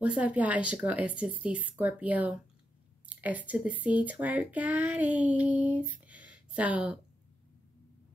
What's up, y'all? It's your girl S to the C Scorpio. S to the C twerk guys. So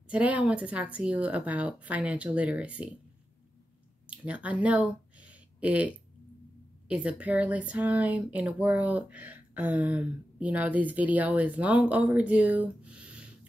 today I want to talk to you about financial literacy. Now I know it is a perilous time in the world. Um, you know, this video is long overdue.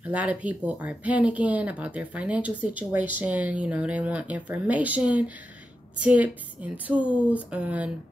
A lot of people are panicking about their financial situation. You know, they want information, tips, and tools on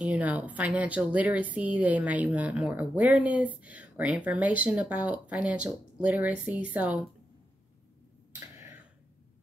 you know, financial literacy. They might want more awareness or information about financial literacy. So,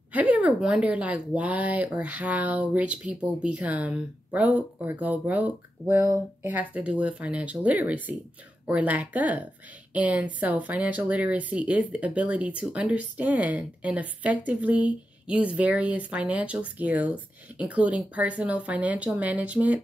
have you ever wondered like why or how rich people become broke or go broke? Well, it has to do with financial literacy or lack of. And so, financial literacy is the ability to understand and effectively use various financial skills, including personal financial management,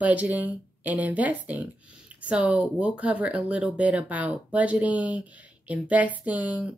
budgeting, and investing. So we'll cover a little bit about budgeting, investing,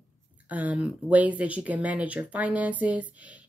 um, ways that you can manage your finances,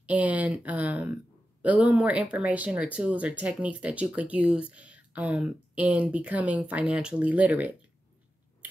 and um, a little more information or tools or techniques that you could use um, in becoming financially literate.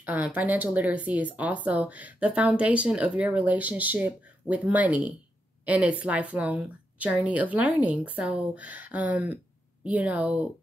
Um, financial literacy is also the foundation of your relationship with money and its lifelong journey of learning. So, um, you know,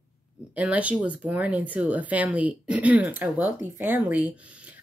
unless you was born into a family, a wealthy family,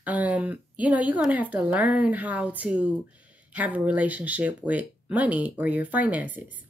um, you know, you're going to have to learn how to have a relationship with money or your finances.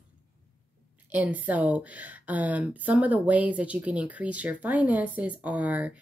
And so, um, some of the ways that you can increase your finances are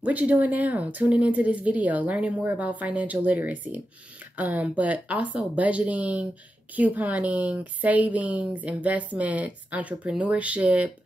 what you doing now, tuning into this video, learning more about financial literacy, um, but also budgeting, couponing, savings, investments, entrepreneurship,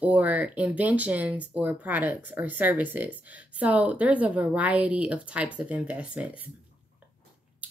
or inventions or products or services. So there's a variety of types of investments.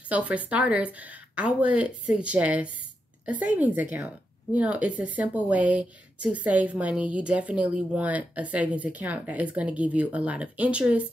So for starters, I would suggest a savings account. You know, it's a simple way to save money. You definitely want a savings account that is going to give you a lot of interest.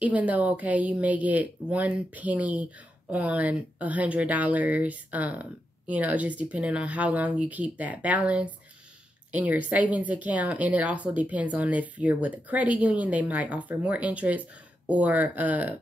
Even though, okay, you may get one penny on a hundred dollars, um, you know, just depending on how long you keep that balance in your savings account. And it also depends on if you're with a credit union, they might offer more interest or a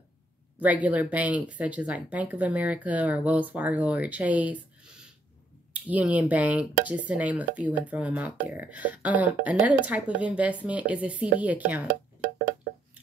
regular bank such as like Bank of America or Wells Fargo or Chase. Union Bank, just to name a few and throw them out there. Um, another type of investment is a CD account.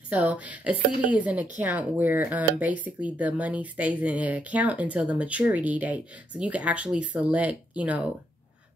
So a CD is an account where um, basically the money stays in an account until the maturity date. So you can actually select, you know,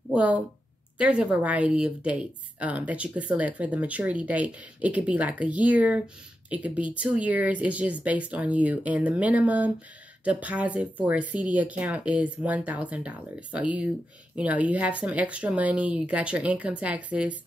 well, there's a variety of dates um, that you could select for the maturity date. It could be like a year, it could be two years. It's just based on you. And the minimum deposit for a CD account is $1,000. So you, you know, you have some extra money, you got your income taxes,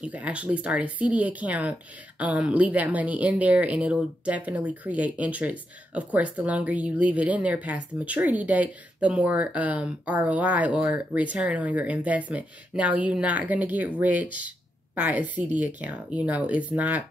you can actually start a CD account, um, leave that money in there, and it'll definitely create interest. Of course, the longer you leave it in there past the maturity date, the more um, ROI or return on your investment. Now, you're not going to get rich by a CD account. You know, it's not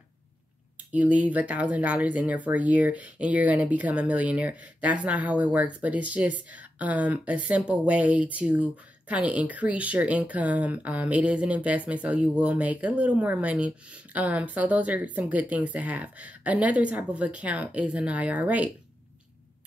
you leave a thousand dollars in there for a year and you're going to become a millionaire. That's not how it works, but it's just um, a simple way to kind of increase your income. Um, it is an investment, so you will make a little more money. Um, so those are some good things to have. Another type of account is an IRA.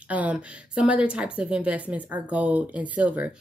Um, some other types of investments are gold and silver.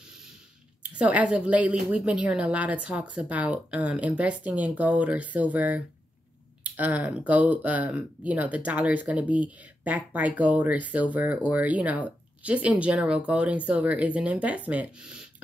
So as of lately, we've been hearing a lot of talks about um, investing in gold or silver. Um, gold, um, you know, the dollar is going to be backed by gold or silver, or you know, just in general, gold and silver is an investment.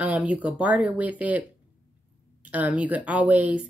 Um, you could barter with it. Um, you could always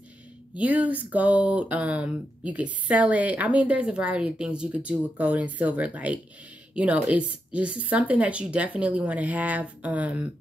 use gold. Um, you could sell it. I mean, there's a variety of things you could do with gold and silver. Like, you know, it's just something that you definitely want to have um,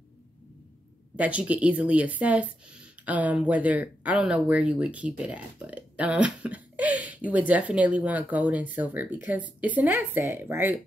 that you could easily assess. Um, whether I don't know where you would keep it at, but um, you would definitely want gold and silver because it's an asset, right?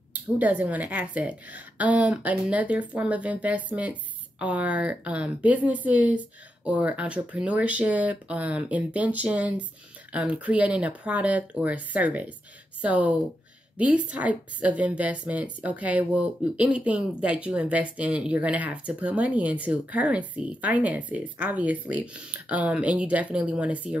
Who doesn't want an asset? Um, another form of investments are um, businesses or entrepreneurship, um, inventions, um, creating a product or a service. So these types of investments, okay, well, anything that you invest in, you're going to have to put money into currency, finances, obviously. Um, and you definitely want to see a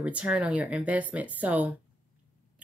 return on your investment. So,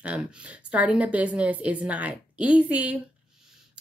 um, starting a business is not easy.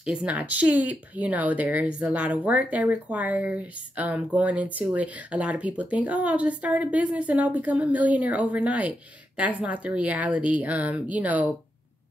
It's not cheap. You know, there's a lot of work that requires um, going into it. A lot of people think, oh, I'll just start a business and I'll become a millionaire overnight. That's not the reality. Um, you know,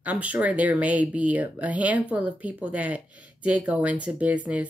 I'm sure there may be a, a handful of people that did go into business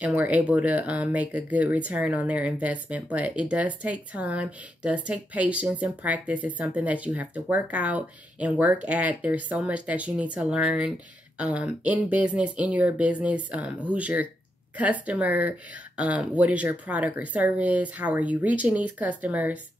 and were able to um, make a good return on their investment. But it does take time, does take patience and practice. It's something that you have to work out and work at. There's so much that you need to learn um, in business, in your business. Um, who's your customer? Um, what is your product or service? How are you reaching these customers?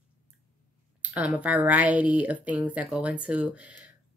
Um, a variety of things that go into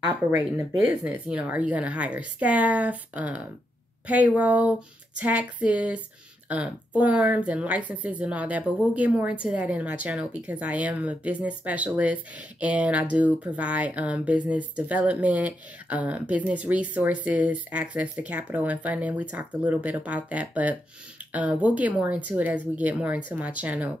operating a business. You know, are you going to hire staff, um, payroll, taxes, um, forms and licenses and all that. But we'll get more into that in my channel because I am a business specialist and I do provide um, business development, um, business resources, access to capital and funding. We talked a little bit about that, but uh, we'll get more into it as we get more into my channel.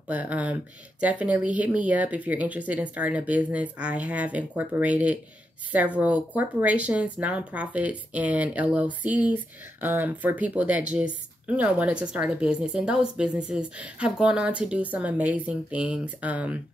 But um, definitely hit me up if you're interested in starting a business. I have incorporated several corporations, nonprofits, and LLCs um, for people that just you know wanted to start a business, and those businesses have gone on to do some amazing things. Um,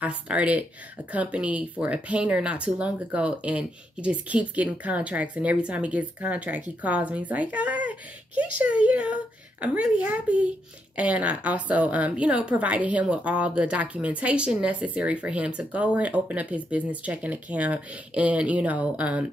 I started a company for a painter not too long ago, and he just keeps getting contracts. And every time he gets a contract, he calls me. He's like, ah, Keisha, you know, I'm really happy. And I also, um, you know, provided him with all the documentation necessary for him to go and open up his business checking account and, you know, um,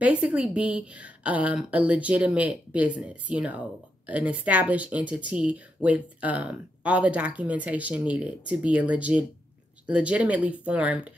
basically be um, a legitimate business, you know, an established entity with um, all the documentation needed to be a legit, legitimately formed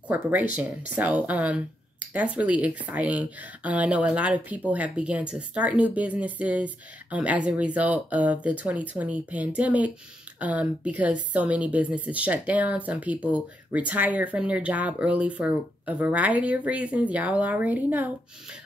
corporation. So, um, that's really exciting. Uh, I know a lot of people have begun to start new businesses um, as a result of the 2020 pandemic. Um, because so many businesses shut down. Some people retired from their job early for a variety of reasons. Y'all already know.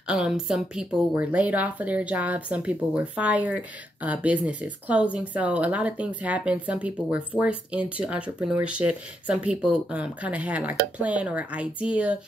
Um, some people were laid off of their job. Some people were fired. Uh, businesses closing. So a lot of things happened. Some people were forced into entrepreneurship. Some people um, kind of had like a plan or an idea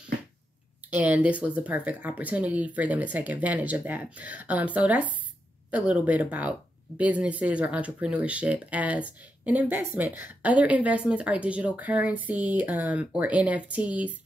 and this was the perfect opportunity for them to take advantage of that. Um, so that's a little bit about businesses or entrepreneurship as an investment. Other investments are digital currency um, or NFTs.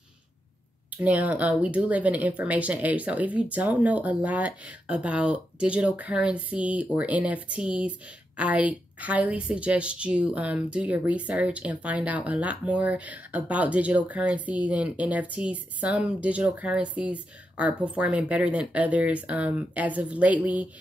Now, uh, we do live in an information age. So if you don't know a lot about digital currency or NFTs, I highly suggest you um, do your research and find out a lot more about digital currencies and NFTs. Some digital currencies are performing better than others. Um, as of lately,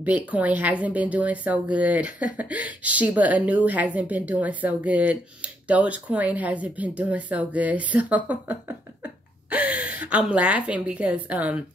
Bitcoin hasn't been doing so good. Shiba Inu hasn't been doing so good. Dogecoin hasn't been doing so good. So I'm laughing because um,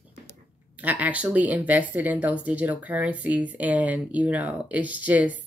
I actually invested in those digital currencies and, you know, it's just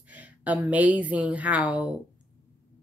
amazing how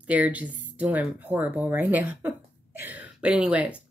they're just doing horrible right now. but anyways,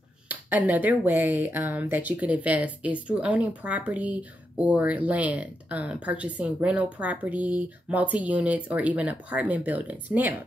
another way um, that you can invest is through owning property or land, um, purchasing rental property, multi-units, or even apartment buildings. Now,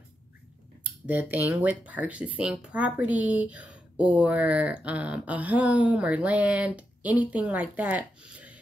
the thing with purchasing property or um, a home or land, anything like that,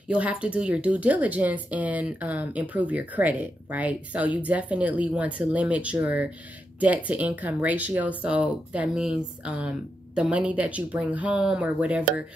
you'll have to do your due diligence and um, improve your credit, right? So you definitely want to limit your debt to income ratio. So that means um, the money that you bring home or whatever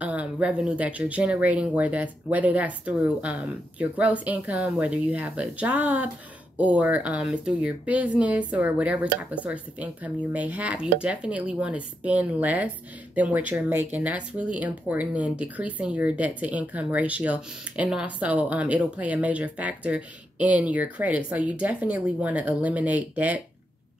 um, revenue that you're generating, whether that's, whether that's through um, your gross income, whether you have a job or um, through your business or whatever type of source of income you may have, you definitely want to spend less than what you're making. That's really important in decreasing your debt to income ratio. And also, um, it'll play a major factor in your credit. So you definitely want to eliminate debt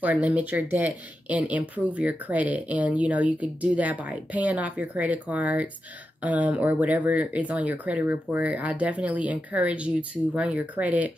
or limit your debt and improve your credit. And, you know, you could do that by paying off your credit cards, um, or whatever is on your credit report. I definitely encourage you to run your credit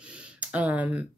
um,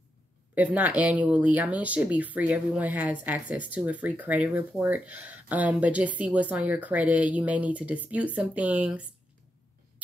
if not annually, I mean, it should be free. Everyone has access to a free credit report. Um, but just see what's on your credit. You may need to dispute some things.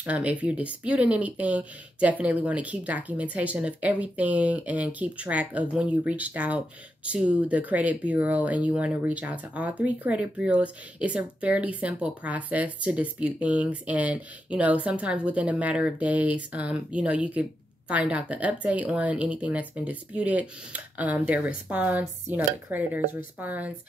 Um, if you're disputing anything, definitely want to keep documentation of everything and keep track of when you reached out to the credit bureau and you want to reach out to all three credit bureaus. It's a fairly simple process to dispute things. And, you know, sometimes within a matter of days, um, you know, you could find out the update on anything that's been disputed, um, their response, you know, the creditor's response,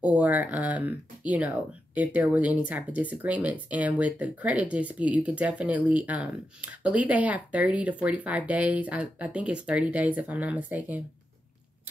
or, um, you know, if there was any type of disagreements. And with the credit dispute, you could definitely, um, believe they have 30 to 45 days. I, I think it's 30 days if I'm not mistaken.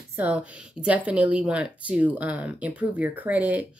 So you definitely want to um, improve your credit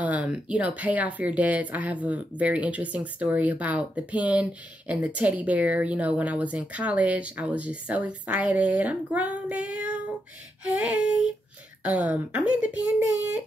um, you know, pay off your debts. I have a very interesting story about the pen and the teddy bear. You know, when I was in college, I was just so excited. I'm grown now. Hey, um, I'm independent.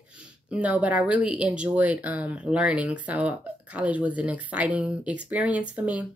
No, but I really enjoyed um, learning. So college was an exciting experience for me.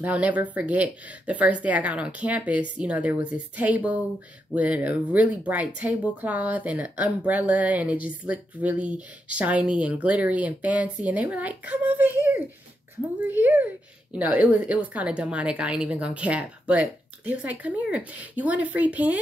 But I'll never forget the first day I got on campus. You know, there was this table with a really bright tablecloth and an umbrella, and it just looked really shiny and glittery and fancy. And they were like, "Come over here, come over here." You know, it was it was kind of demonic. I ain't even gonna cap, but they was like, "Come here, you want a free pen?"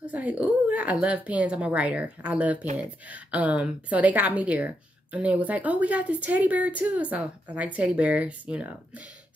I was like, "Ooh, I love pens. I'm a writer. I love pens." Um, so they got me there, and they was like, "Oh, we got this teddy bear too." So I like teddy bears, you know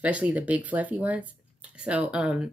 especially the big fluffy ones. So um,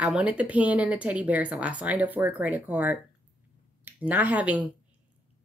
I wanted the pen and the teddy bear, so I signed up for a credit card, not having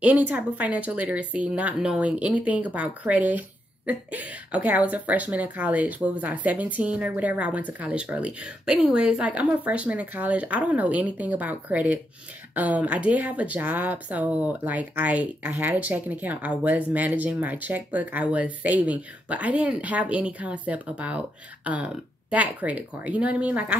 any type of financial literacy, not knowing anything about credit. okay, I was a freshman in college. What was I, 17 or whatever? I went to college early. But anyways, like I'm a freshman in college. I don't know anything about credit. Um, I did have a job, so like I I had a checking account. I was managing my checkbook. I was saving, but I didn't have any concept about um that credit card. You know what I mean? Like I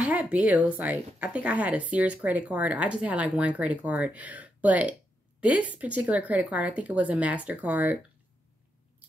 had bills. Like I think I had a Sears credit card, or I just had like one credit card. But this particular credit card, I think it was a Mastercard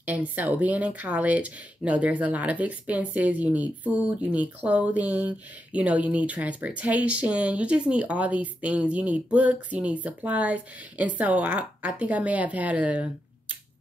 and so being in college, you know, there's a lot of expenses. You need food, you need clothing, you know, you need transportation. You just need all these things. You need books, you need supplies. And so I, I think I may have had a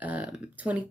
um, 20,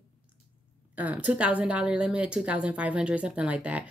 um, $2,000 limit, 2500 something like that.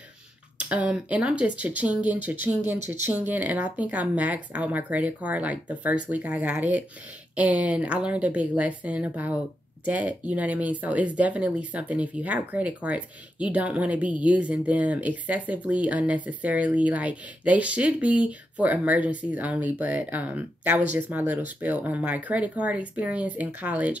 Um, and I'm just cha-chinging, cha-chinging, cha-chinging. And I think I maxed out my credit card like the first week I got it. And I learned a big lesson about debt. You know what I mean? So it's definitely something if you have credit cards, you don't want to be using them excessively, unnecessarily. Like they should be for emergencies only. But um, that was just my little spill on my credit card experience in college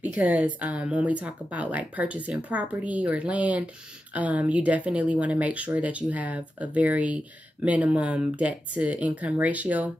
because um, when we talk about like purchasing property or land, um, you definitely want to make sure that you have a very minimum debt to income ratio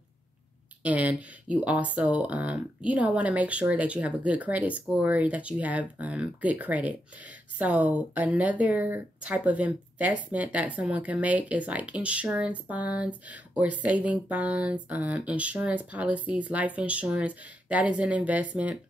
and you also um, you know want to make sure that you have a good credit score that you have um, good credit. So another type of investment that someone can make is like insurance bonds or saving bonds um, insurance policies life insurance. That is an investment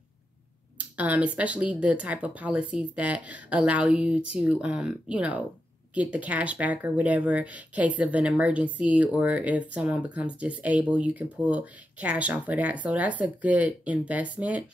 um, especially the type of policies that allow you to um, you know get the cash back or whatever case of an emergency or if someone becomes disabled you can pull cash off of that. So that's a good investment.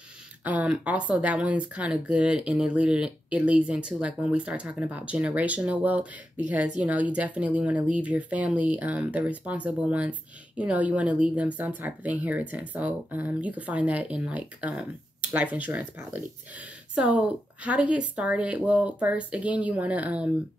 Um, also that one's kind of good and it lead it leads into like when we start talking about generational wealth because you know you definitely want to leave your family um, the responsible ones you know you want to leave them some type of inheritance. So um, you can find that in like um, life insurance policies. So how to get started? Well first again you want to um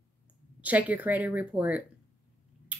check your credit report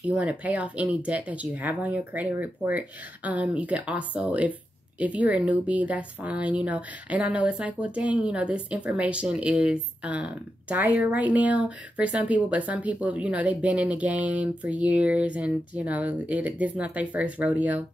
you want to pay off any debt that you have on your credit report um you can also if if you're a newbie that's fine you know and i know it's like well dang you know this information is um dire right now for some people but some people you know they've been in the game for years and you know it this is not their first rodeo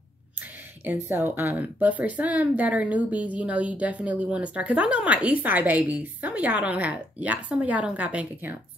and so, um, but for some that are newbies, you know, you definitely want to start. Cause I know my East Side babies, some of y'all don't have, yeah, some of y'all don't got bank accounts.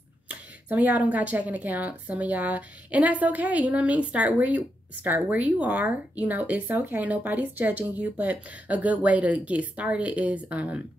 Some of y'all don't got checking accounts. Some of y'all, and that's okay. You know what I mean? Start where you start where you are. You know, it's okay. Nobody's judging you, but a good way to get started is um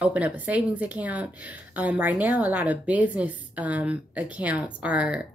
open up a savings account. Um right now a lot of business um accounts are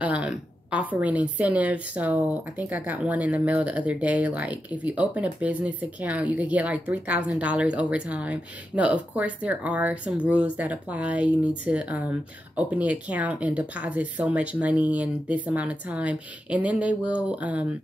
um offering incentives. So I think I got one in the mail the other day. Like if you open a business account, you could get like $3,000 over time. You know, of course there are some rules that apply. You need to um, open the account and deposit so much money in this amount of time. And then they will um,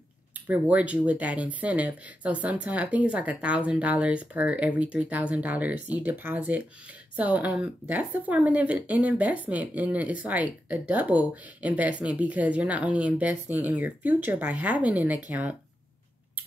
reward you with that incentive. So sometimes I think it's like a thousand dollars per every three thousand dollars you deposit. So um that's a form of an investment and it's like a double investment because you're not only investing in your future by having an account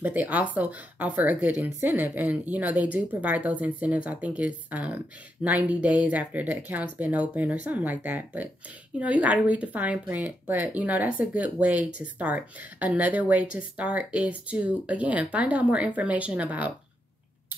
but they also offer a good incentive. And you know they do provide those incentives. I think it's um 90 days after the account's been open or something like that. But you know you got to read the fine print. But you know that's a good way to start. Another way to start is to again find out more information about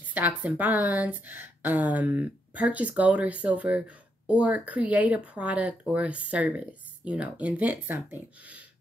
stocks and bonds um purchase gold or silver or create a product or a service. You know invent something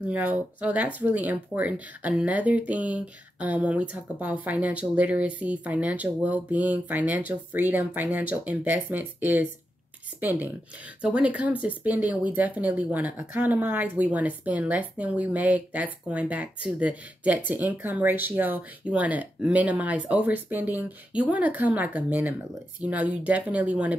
you know so that's really important. Another thing um, when we talk about financial literacy financial well-being financial freedom financial investments is spending. So when it comes to spending we definitely want to economize. We want to spend less than we make. That's going back to the debt to income ratio. You want to minimize overspending. You want to come like a minimalist. You know you definitely want to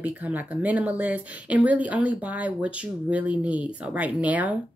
become like a minimalist and really only buy what you really need. So right now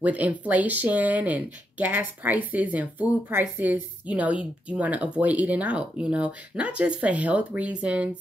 with inflation and gas prices and food prices, you know, you, you want to avoid eating out, you know, not just for health reasons,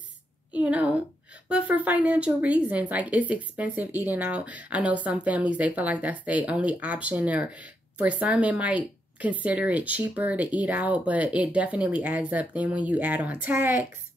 you know, but for financial reasons. Like it's expensive eating out. I know some families, they feel like that's their only option or for some, it might consider it cheaper to eat out, but it definitely adds up. Then when you add on tax,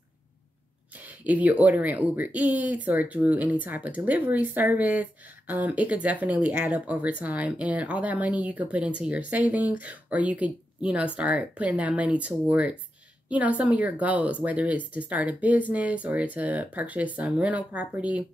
if you're ordering Uber Eats or through any type of delivery service, um, it could definitely add up over time. And all that money you could put into your savings or you could, you know, start putting that money towards, you know, some of your goals, whether it's to start a business or to purchase some rental property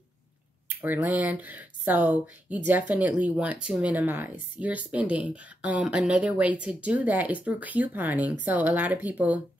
or land. So you definitely want to minimize your spending. Um, another way to do that is through couponing. So a lot of people,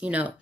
you know,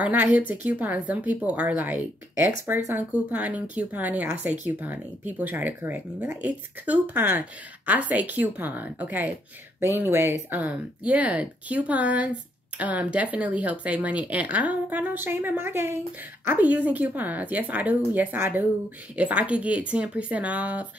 are not hip to coupons. Some people are like experts on couponing, couponing. I say couponing. People try to correct me, but like it's coupon. I say coupon, okay? But anyways, um, yeah, coupons um definitely help save money and I don't got no shame in my game. I be using coupons. Yes, I do. Yes, I do. If I could get 10% off,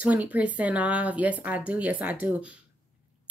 20% off, yes, I do. Yes, I do.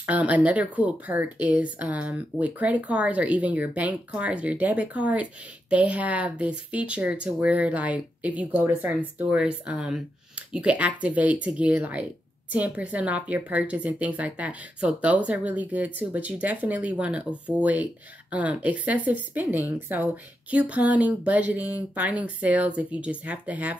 Um, another cool perk is um, with credit cards or even your bank cards, your debit cards, they have this feature to where like if you go to certain stores, um, you can activate to get like 10% off your purchase and things like that. So those are really good too, but you definitely want to avoid um, excessive spending. So couponing, budgeting, finding sales if you just have to have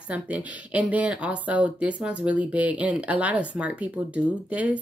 something. And then also this one's really big and a lot of smart people do this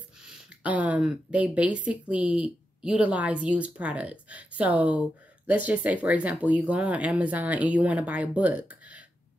um, they basically utilize used products. So let's just say, for example, you go on Amazon and you want to buy a book.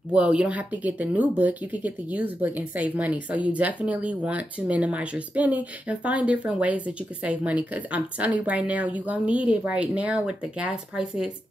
Well, you don't have to get the new book. You could get the used book and save money. So you definitely want to minimize your spending and find different ways that you can save money. Because I'm telling you right now, you're going to need it right now with the gas prices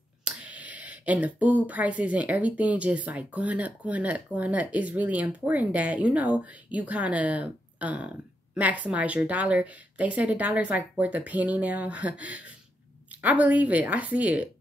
and the food prices and everything just like going up, going up, going up. It's really important that, you know, you kind of um, maximize your dollar. They say the dollar is like worth a penny now. I believe it. I see it.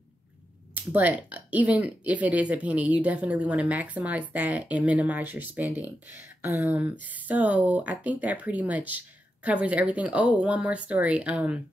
But even if it is a penny, you definitely want to maximize that and minimize your spending. Um, so I think that pretty much covers everything. Oh, one more story. Um,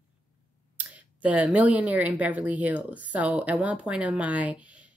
the millionaire in Beverly Hills. So at one point in my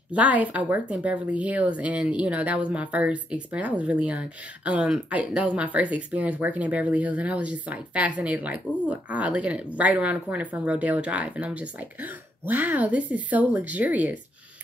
life, I worked in Beverly Hills, and you know that was my first experience. I was really young. Um, I, that was my first experience working in Beverly Hills, and I was just like fascinated, like, ooh, ah, looking at right around the corner from Rodeo Drive, and I'm just like, wow, this is so luxurious.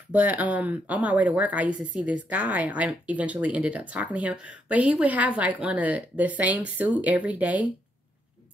But um, on my way to work, I used to see this guy. I eventually ended up talking to him, but he would have like on a the same suit every day,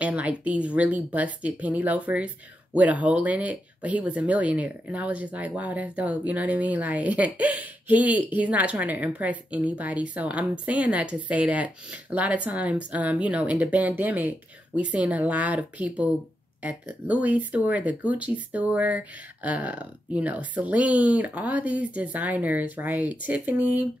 and like these really busted penny loafers with a hole in it, but he was a millionaire. And I was just like, wow, that's dope. You know what I mean? Like he he's not trying to impress anybody. So I'm saying that to say that a lot of times, um, you know, in the pandemic, we seen a lot of people at the Louis store, the Gucci store, uh, you know, Celine, all these designers, right? Tiffany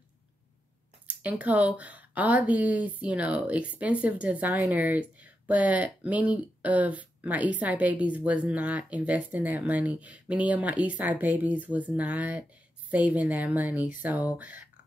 and Co all these, you know, expensive designers, but many of my Eastside babies was not investing that money. Many of my Eastside babies was not saving that money. So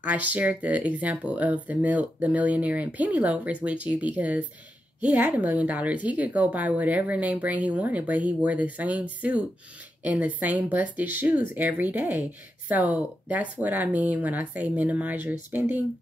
I shared the example of the mil- the millionaire and penny loafers with you because he had a million dollars. He could go buy whatever name brand he wanted, but he wore the same suit and the same busted shoes every day. So that's what I mean when I say minimize your spending.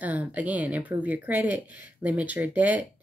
Um, again, improve your credit, limit your debt,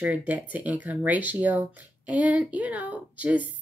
your debt to income ratio, and you know, just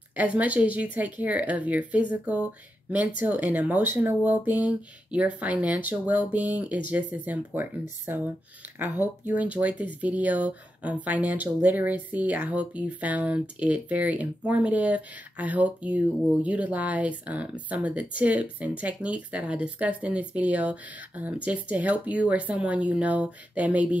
as much as you take care of your physical, mental and emotional well-being your financial well-being is just as important. So i hope you enjoyed this video on financial literacy. I hope you found it very informative. I hope you will utilize um, some of the tips and techniques that i discussed in this video um, just to help you or someone you know that may be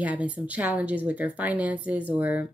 having some challenges with their finances or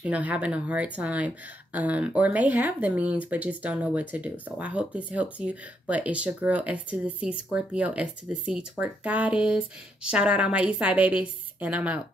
you know, having a hard time um, or may have the means but just don't know what to do. So I hope this helps you. But it's your girl S to the C Scorpio, S to the C twerk goddess. Shout out on my East Side babies, and I'm out.